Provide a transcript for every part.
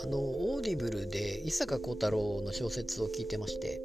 あのオーディブルで伊坂幸太郎の小説を聞いてまして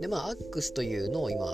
でまあアックスというのを今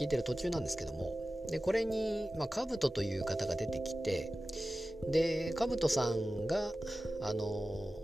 聞いてる途中なんですけどもでこれに、ま、カブトという方が出てきてでカブトさんがあの、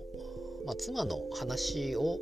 まあ、妻の話を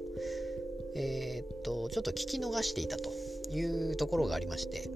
えー、っとちょっと聞き逃していたというところがありまして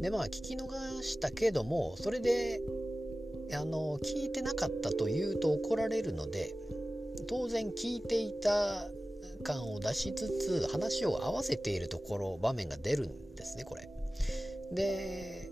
でまあ聞き逃したけどもそれであの聞いてなかったというと怒られるので当然聞いていた感を出しつつ話を合わせているところ場面が出るんですねこれ。で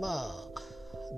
まあ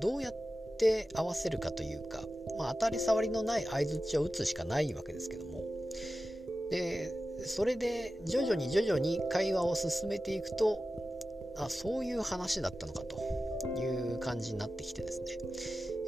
どうやって合わせるかというか、まあ、当たり障りのない相づちを打つしかないわけですけどもでそれで徐々に徐々に会話を進めていくとあそういう話だったのかという感じになってきてですね。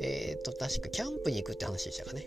えっ、と確かキャンプに行くって話でしたかね。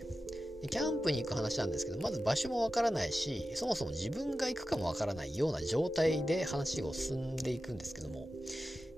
キャンプに行く話なんですけどまず場所もわからないしそもそも自分が行くかもわからないような状態で話を進んでいくんですけども。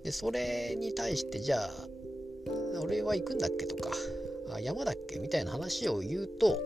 でそれに対してじゃあ俺は行くんだっけとかあ山だっけみたいな話を言うと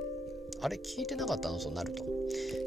あれ聞いてなかったの？となると。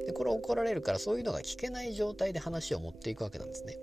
でこれ怒られるからそういうのが聞けない状態で話を持っていくわけなんですね。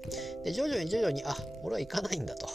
で徐々に徐々にあ俺は行かないんだと。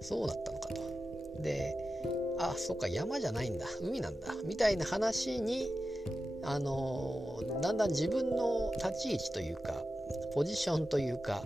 そうだったのかと。であそっか山じゃないんだ。海なんだ。みたいな話にあのだんだん自分の立ち位置というかポジションというか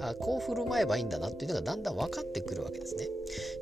あこう振る舞えばいいんだなっていうのがだんだん分かってくるわけですね。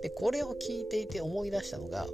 でこれを聞いていて思い出したのが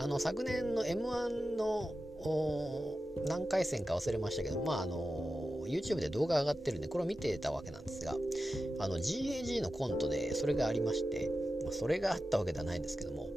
あの昨年の m 1の何回戦か忘れましたけどまああの YouTube で動画上がってるんでこれを見てたわけなんですがあの GAG のコントでそれがありましてそれがあったわけではないんですけども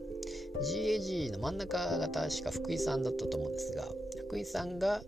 GAG の真ん中が確か福井さんだったと思うんですが福井さんが、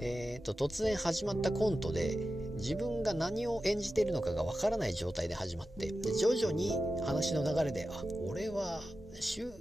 えーと、突然始まったコントで自分が何を演じているのかがわからない状態で始まって徐々に話の流れであ俺は囚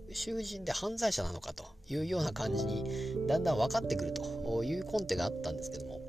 人で犯罪者なのかというような感じにだんだん分かってくるというコンテがあったんですけども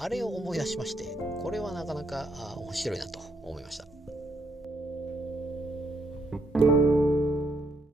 あれを思い出しましてこれはなかなか面白いなと思いました。